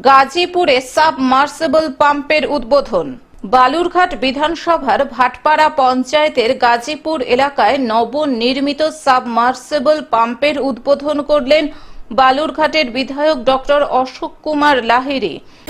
গাজীপুরে সাবমার্সিবল পাম্পের উদ্বোধন। বালুরঘাট বিধানসভার ভাটপাড়া পঞ্চায়েতের গাজীপুর এলাকায় নবনির্মিত সাবমার্সিবল পাম্পের উদ্বোধন করলেন বালুরঘাটের বিধায়ক ডক্টর অশোক কুমার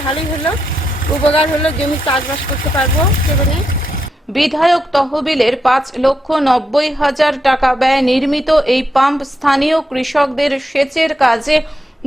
ভালোই হলো উপকার হলো জমি চাষবাস করতে পারব সেখানে বিধায়ক তহবিলের পাঁচ লক্ষ নব্বই হাজার টাকা ব্যয় নির্মিত এই পাম্প স্থানীয় কৃষকদের সেচের কাজে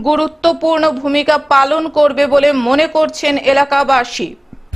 গুরুত্বপূর্ণ ভূমিকা পালন করবে বলে মনে করছেন এলাকাবাসী।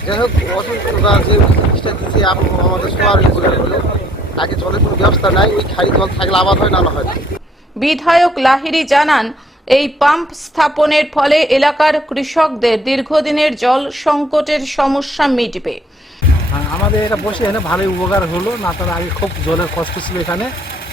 যাই হোক অসুস্থতা যে জিনিসটা দিচ্ছে আমাদের সবার উপকার হলো আগে জলের কোনো ব্যবস্থা নাই ওই খালি জল থাকলে আবাদ হয় না না হয় বিধায়ক লাহিড়ী জানান এই পাম্প স্থাপনের ফলে এলাকার কৃষকদের দীর্ঘদিনের জল সংকটের সমস্যা মিটবে। হ্যাঁ, আমাদের এটা বসে এখানে ভালোই উপকার হলো না তার আগে খুব জলের কষ্ট ছিল এখানে।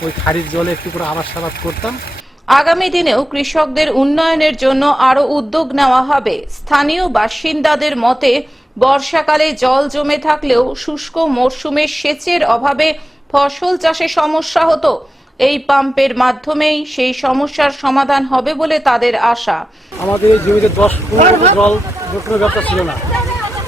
ওই খারিজ জলে একটু করে আবাস সাবাদ করতাম। আগামী দিনেও কৃষকদের উন্নয়নের জন্য আরও উদ্যোগ নেওয়া হবে। স্থানীয় বাসিন্দাদের মতে, বর্ষাকালে জল জমে থাকলেও শুষ্ক মরশুমে সেচের অভাবে ফসল চাষে সমস্যা হতো। এই পাম্পের মাধ্যমেই সেই সমস্যার সমাধান হবে বলে তাদের আশা। আমাদের জমিতে দশ পনেরো জল কোনো ব্যবস্থা ছিল না।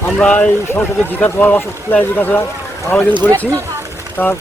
আমরা এই সংসদে জিজ্ঞাসা দেওয়ার অসুখ জিজ্ঞাসা আবেদন করেছি। তার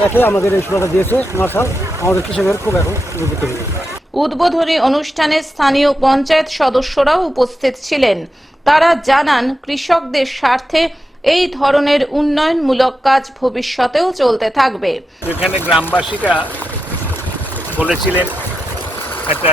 দেখে আমাদের এই সুবিধা দিয়েছে, মার্শাল। আমাদের কৃষকের খুব এখন উপকৃত উদ্বোধনী অনুষ্ঠানে স্থানীয় পঞ্চায়েত সদস্যরাও উপস্থিত ছিলেন। তারা জানান কৃষকদের স্বার্থে এই ধরনের উন্নয়নমূলক কাজ ভবিষ্যতেও চলতে থাকবে। এখানে গ্রামবাসীরা বলেছিলেন একটা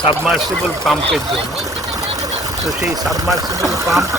সাবমার্সিবল পাম্পের জন্য। তো সেই সাবমার্সিবল পাম্প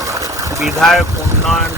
বিধায়ক উন্নয়ন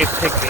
এর থেকে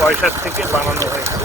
পয়সার থেকে বানানো হয়েছে।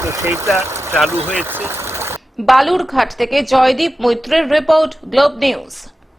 তো সেইটা চালু হয়েছে। বালুরঘাট থেকে জয়দীপ মৈত্রের রিপোর্ট গ্লোব নিউজ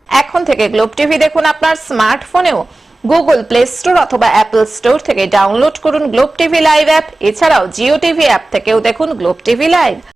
এখন থেকে গ্লোব টিভি দেখুন আপনার স্মার্টফোনেও গুগল প্লে স্টোর অথবা অ্যাপল স্টোর থেকে ডাউনলোড করুন গ্লোব টিভি লাইভ অ্যাপ এছাড়াও জিও টিভি অ্যাপ থেকেও দেখুন গ্লোব টিভি লাইভ